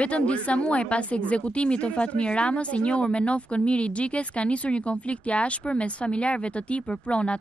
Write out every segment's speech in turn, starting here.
Vetëm disa muaj pas ekzekutimit të Fatmir Ramës, i njohur me nofkën Miri i Xhikes, ka nisur një konflikt i ashpër mes familjarëve të tij për pronat.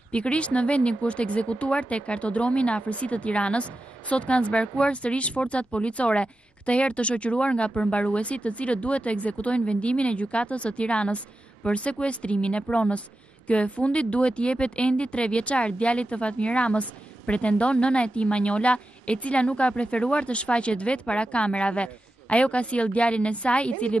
Pikërisht në vendin ku është ekzekutuar, tek kartodromi në afërsi të Tiranës, sot kanë zbarkuar sërish forcat policore, këtë herë të shoqëruar nga përmbaruesit të cilët duhet të ekzekutojnë vendimin e Gjykatës së Tiranës për sekuestrimin e pronës. Kjo e fundit duhet t'i jepet Endi tre vjeçar, djalit të Fatmir Ramës, pretendon nëna e tij Manjola, e cila nuk ka preferuar të shfaqet vetë para kamerave, Ajo ka sjellë djalin e saj, i cili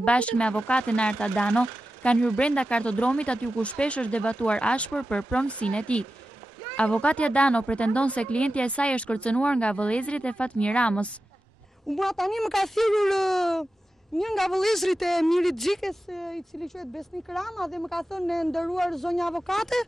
bashkë me avokaten Arta Dano, kanë hyrë brenda Kartodromit aty ku shpesh është debatuar ashpër për pronësinë e tij. Avokatja Dano pretendon se klientja e saj është kërcënuar nga vëllezërit e Fatmir Ramës. Mua tani më ka thirrur një nga vëllezërit e Mirit të Xhikes, i cili quhet Besnik Rama dhe më ka thënë e nderuar zonja avokate,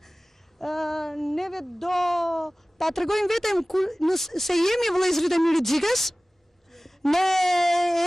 neve do ta tregojmë veten se jemi vëllezërit e Mirit të Xhikes. Ne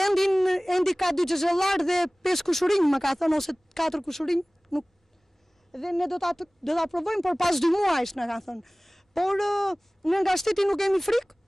Endin, Endi ka dy xhaxhallarë dhe pesë kushërinj, më ka thënë, ose katër kushërinj, nuk... Dhe ne do ta do ta provojmë por pas dy muajsh, na ka thënë. Por ne nga shteti nuk kemi frikë.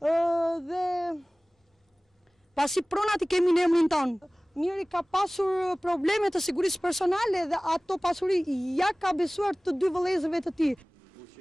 Ë dhe pasi pronat i kemi në emrin tonë. Miri ka pasur probleme të sigurisë personale dhe ato pasuri ia ka besuar të dy vëllezërve të tij.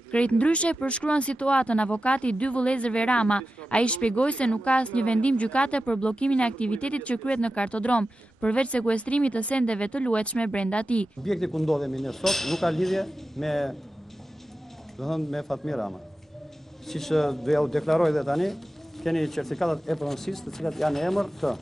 Krejt ndryshe e përshkruan situatën avokati i dy vëllezërve Rama. Ai shpjegoi se nuk ka asnjë vendim gjykate për bllokimin e aktivitetit që kryhet në Kartodrom, përveç sekuestrimit të sendeve të luajtshme brenda tij. Objekti ku ndodhemi ne sot nuk ka lidhje me, do të thonë, me Fatmir Ramën. Siç dhe jua deklaroj edhe tani, keni certifikatat e pronësisë, të cilat janë në emër të.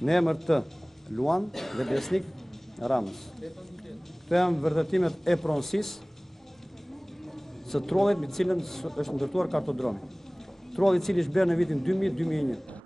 Në emër të Luan dhe Besnik Ramës. Këto janë vërtetimet e pronësisë së trollit me cilin është ndërtuar kartodromi. Trualli i cili është bërë në vitin 2000-2001.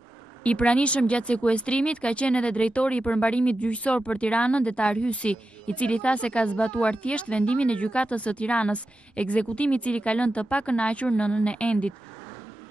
I pranishëm gjatë sekuestrimit ka qenë edhe drejtori i përmbarimit gjyqësor për Tiranën Dhetar Hysi, i cili tha se ka zbatuar thjesht vendimin e gjykatës së Tiranës, Ekzekutim i cili ka lënë të pakënaqur nënën e Endit.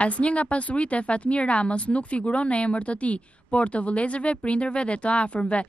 Asnjë nga pasuritë e Fatmir Ramës nuk figuron në emër të tij, por të vëllezërve, prindërve dhe të afërmve.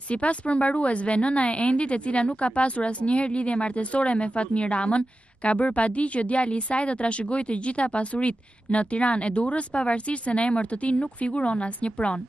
Sipas përmbaruesve, nëna e Endit, e cila nuk ka pasur asnjëherë lidhje martesore me Fatmir Ramën, ka bërë padi që djali i saj të trashëgojë të gjitha pasuritë në Tiranë e Durrës, pavarësisht se në emër të tij nuk figuron asnjë pronë.